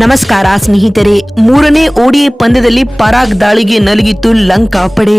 ನಮಸ್ಕಾರ ಸ್ನೇಹಿತರೆ, ಮೂರನೇ ಓಡಿಎ ಪಂದ್ಯದಲ್ಲಿ ಪರಾಗ್ ದಾಳಿಗೆ ನಲುಗಿತ್ತು ಲಂಕಾ ಪಡೆ.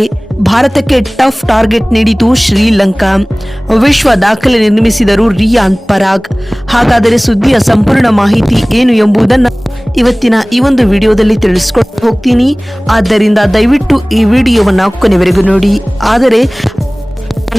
ಭಾರತಕ್ಕೆ ಟಫ್ ಟಾರ್ಗೆಟ್ ನೀಡಿತು ಶ್ರೀಲಂಕಾ. ವಿಶ್ವ ದಾಖಲೆ ನಿರ್ಮಿಸಿದರು ರಿಯಾನ್ ಪರಾಗ್. ಹಾಗಾದರೆ ಸುದ್ದಿಯ ಸಂಪೂರ್ಣ ಮಾಹಿತಿ ಏನು ಎಂಬುದನ್ನು ಇವತ್ತಿನ ಈ ಒಂದು ವಿಡಿಯೋದಲ್ಲಿ ತಿಳಿಸ್ಕೊಂಡು ಹೋಗ್ತೀನಿ. ಆದ್ದರಿಂದ ದಯವಿಟ್ಟು ಈ ವಿಡಿಯೋವನ್ನು ಕೊನೆವರೆಗೂ ನೋಡಿ. ಆದರೆ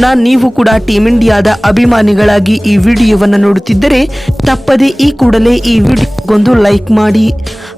ನೀವು ಕೂಡ ಟೀಮ್ ಇಂಡಿಯಾದ ಅಭಿಮಾನಿಗಳಾಗಿ ಈ ವಿಡಿಯೋವನ್ನು ನೋಡುತ್ತಿದ್ದರೆ ತಪ್ಪದೆ ಈ ಕೂಡಲೇ ಈ ವಿಡಿಯೋಗೊಂದು ಲೈಕ್ ಮಾಡಿ.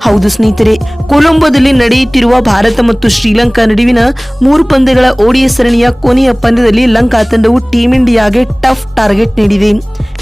ಹೌದು ಸ್ನೇಹಿತರೆ, ಕೊಲಂಬೋದಲ್ಲಿ ನಡೆಯುತ್ತಿರುವ ಭಾರತ ಮತ್ತು ಶ್ರೀಲಂಕಾ ನಡುವಿನ ಮೂರು ಪಂದ್ಯಗಳ ಓಡಿಯ ಸರಣಿಯ ಕೊನೆಯ ಪಂದ್ಯದಲ್ಲಿ ಲಂಕಾ ತಂಡವು ಟೀಮ್ ಇಂಡಿಯಾಗೆ ಟಫ್ ಟಾರ್ಗೆಟ್ ನೀಡಿದೆ.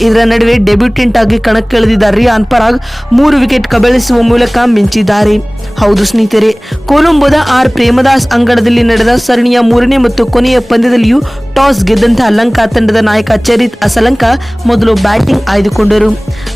ಇದರ ನಡುವೆ ಡೆಬ್ಯೂಟೆಂಟ್ ಆಗಿ ಕಣಕ್ಕಿಳಿದಿದ್ದ ರಿಯಾನ್ ಪರಾಗ್ ಮೂರು ವಿಕೆಟ್ ಕಬಳಿಸುವ ಮೂಲಕ ಮಿಂಚಿದ್ದಾರೆ. ಹೌದು ಸ್ನೇಹಿತರೆ, ಕೊಲಂಬೋದ ಆರ್ ಪ್ರೇಮದಾಸ್ ಅಂಗಡದಲ್ಲಿ ನಡೆದ ಸರಣಿಯ ಮೂರನೇ ಮತ್ತು ಕೊನೆಯ ಪಂದ್ಯದಲ್ಲಿಯೂ ಟಾಸ್ ಗೆದ್ದಂತಹ ಲಂಕಾ ತಂಡದ ನಾಯಕ ಚರಿತ್ ಅಸಲಂಕ ಮೊದಲು ಬ್ಯಾಟಿಂಗ್ ಆಯ್ದುಕೊಂಡರು.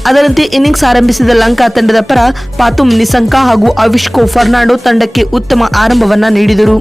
ಅದರಂತೆ ಇನ್ನಿಂಗ್ಸ್ ಆರಂಭಿಸಿದ ಲಂಕಾ ತಂಡದ ಪರ ಪಾತುಮ್ ನಿಸಂಕ ಹಾಗೂ ಅವಿಷ್ಕೋ ಫರ್ನಾಂಡೋ ತಂಡಕ್ಕೆ ಉತ್ತಮ ಆರಂಭವನ್ನ ನೀಡಿದರು.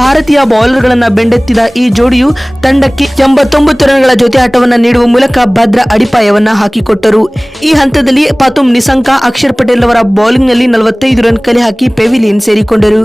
ಭಾರತೀಯ ಬೌಲರ್ಗಳನ್ನು ಬೆಂಡೆತ್ತಿದ ಈ ಜೋಡಿಯು ತಂಡಕ್ಕೆ ಎಂಬತ್ತೊಂಬತ್ತು ರನ್ಗಳ ಜೊತೆ ಆಟವನ್ನು ನೀಡುವ ಮೂಲಕ ಭದ್ರ ಅಡಿಪಾಯವನ್ನ ಹಾಕಿಕೊಟ್ಟರು. ಈ ಹಂತದಲ್ಲಿ ಪಾತುಮ್ ನಿಸಂಕ, ಅಕ್ಷರ್ ಪಟೇಲ್ ಅವರ ಬೌಲಿಂಗ್ನಲ್ಲಿ ನಲವತ್ತೈದು ರನ್ ಕಲೆ ಹಾಕಿ ಪೆವಿಲಿಯನ್ ಸೇರಿಕೊಂಡರು.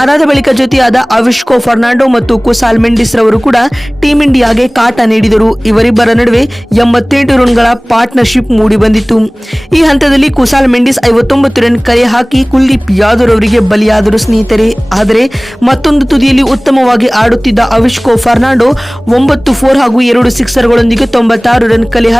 ಅದಾದ ಬಳಿಕ ಜೊತೆಯಾದ ಅವಿಷ್ಕೋ ಫರ್ನಾಂಡೋ ಮತ್ತು ಕುಸಾಲ್ ಮೆಂಡಿಸ್ ರವರು ಕೂಡ ಟೀಂ ಇಂಡಿಯಾಗೆ ಕಾಟ ನೀಡಿದರು. ಇವರಿಬ್ಬರ ನಡುವೆ ಎಂಬತ್ತೆಂಟು ರನ್ಗಳ ಪಾರ್ಟ್ನರ್ಶಿಪ್ ಮೂಡಿ ಬಂದಿತು ಈ ಹಂತದಲ್ಲಿ ಕುಸಾಲ್ ಮೆಂಡಿಸ್ ಐವತ್ತೊಂಬತ್ತು ರನ್ ಕಲೆ ಹಾಕಿ ಕುಲ್ದೀಪ್ ಯಾದವ್ ಅವರಿಗೆ ಬಲಿಯಾದರು ಸ್ನೇಹಿತರೆ. ಆದರೆ ಮತ್ತೊಂದು ತುದಿಯಲ್ಲಿ ಉತ್ತಮವಾಗಿ ಆಡುತ್ತಿದ್ದ ಅವಿಷ್ಕೋ ಫರ್ನಾಂಡೋ ಒಂಬತ್ತು ಫೋರ್ ಹಾಗೂ ಎರಡು ಸಿಕ್ಸರ್ಗಳೊಂದಿಗೆ ತೊಂಬತ್ತಾರು ರನ್ ಕಲೆ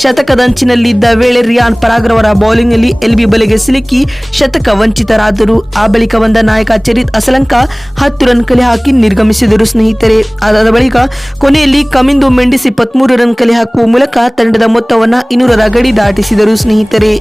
ಶತಕದಂಚಿನಲ್ಲಿದ್ದ ವೇಳೆ ರಿಯಾನ್ ಪರಾಗ್ರವರ ಬೌಲಿಂಗ್ನಲ್ಲಿ ಎಲ್ಬಿ ಬಲೆಗೆ ಸಿಲುಕಿ ಶತಕ ವಂಚಿತರಾದರು. ಆ ಬಳಿಕ ಬಂದ ನಾಯಕ ಚರಿತ್ ಅಸಲಂಕ ಹತ್ತು ರನ್ ಕಲೆ ಹಾಕಿ ನಿರ್ಗಮಿಸಿದರು. ಸ್ನೇಹಿತರೆ, ಅದಾದ ಬಳಿಕ ಕೊನೆಯಲ್ಲಿ ಕಮಿಂದು ಮೆಂಡಿಸ್ ಇಪ್ಪತ್ಮೂರು ರನ್ ಕಲೆ ಹಾಕುವ ಮೂಲಕ ತಂಡದ ಮೊತ್ತವನ್ನ ಇನ್ನೂರರ ಗಡಿ ದಾಟಿಸಿದರು. ಸ್ನೇಹಿತರೆ,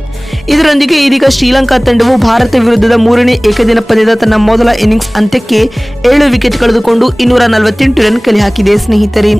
ಇದರೊಂದಿಗೆ ಇದೀಗ ಶ್ರೀಲಂಕಾ ತಂಡವು ಭಾರತ ವಿರುದ್ಧದ ಮೂರನೇ ಏಕದಿನ ಪಂದ್ಯದ ತನ್ನ ಮೊದಲ ಇನ್ನಿಂಗ್ಸ್ ಅಂತ್ಯಕ್ಕೆ ಏಳು ವಿಕೆಟ್ ಕಳೆದುಕೊಂಡು ಇನ್ನೂರ ನಲವತ್ತೆಂಟು ರನ್ ಕಲೆ ಹಾಕಿದೆ. ಸ್ನೇಹಿತರೆ,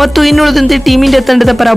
ಮತ್ತು ಇನ್ನುಳಿದಂತೆ ಟೀಂ ಇಂಡಿಯಾ ತಂಡದ ಪರ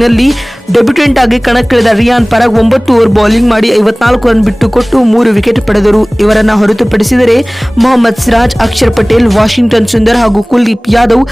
ಬೌಲಿಂಗ್ನಲ್ಲಿ ಡೆಬ್ಯೂಟೆಂಟ್ ಆಗಿ ಕಣಕ್ಕಿಳಿದ ರಿಯಾನ್ ಪರಾಗ್ ಒಂಬತ್ತು ಓವರ್ ಬೌಲಿಂಗ್ ಮಾಡಿ ಐವತ್ನಾಲ್ಕು ರನ್ ಬಿಟ್ಟುಕೊಟ್ಟು ಮೂರು ವಿಕೆಟ್ ಪಡೆದರು. ಇವರನ್ನ ಹೊರತುಪಡಿಸಿದರೆ ಮೊಹಮ್ಮದ್ ಸಿರಾಜ್, ಅಕ್ಷರ್ ಪಟೇಲ್, ವಾಷಿಂಗ್ಟನ್ ಸುಂದರ್ ಹಾಗೂ ಕುಲ್ದೀಪ್ ಯಾದವ್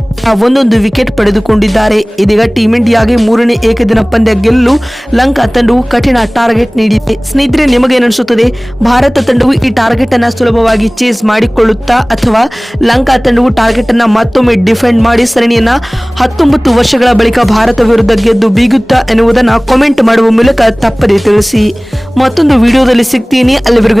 ಒಂದೊಂದು ವಿಕೆಟ್ ಪಡೆದುಕೊಂಡಿದ್ದಾರೆ. ಇದೀಗ ಟೀಂ ಇಂಡಿಯಾಗೆ ಮೂರನೇ ಏಕದಿನ ಪಂದ್ಯ ಗೆಲ್ಲಲು ಲಂಕಾ ತಂಡವು ಕಠಿಣ ಟಾರ್ಗೆಟ್ ನೀಡಿದೆ. ಸ್ನೇಹಿತರೆ ನಿಮಗೇನಿಸುತ್ತದೆ ಭಾರತ ತಂಡವು ಈ ಟಾರ್ಗೆಟ್ ಅನ್ನ ಸುಲಭವಾಗಿ ಚೇಸ್ ಮಾಡಿಕೊಳ್ಳುತ್ತಾ ಅಥವಾ ಲಂಕಾ ತಂಡವು ಟಾರ್ಗೆಟ್ ಅನ್ನ ಮತ್ತೊಮ್ಮೆ ಡಿಫೆಂಡ್ ಮಾಡಿ ಸರಣಿಯನ್ನ ಹತ್ತೊಂಬತ್ತು ವರ್ಷಗಳ ಬಳಿಕ ಭಾರತ ವಿರುದ್ಧ ಗೆದ್ದು ಬೀಗುತ್ತಾ ಎನ್ನುವುದನ್ನ ಕಾಮೆಂಟ್ ಮಾಡುವ ಮೂಲಕ ತಪ್ಪದೆ ತಿಳಿಸಿ. ಮತ್ತೊಂದು ವಿಡಿಯೋದಲ್ಲಿ ಸಿಗ್ತೀನಿ. ಅಲ್ಲಿವರೆಗೂ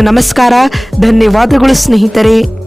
ನಮಸ್ಕಾರ. ಧನ್ಯವಾದಗಳು ಸ್ನೇಹಿತರೆ.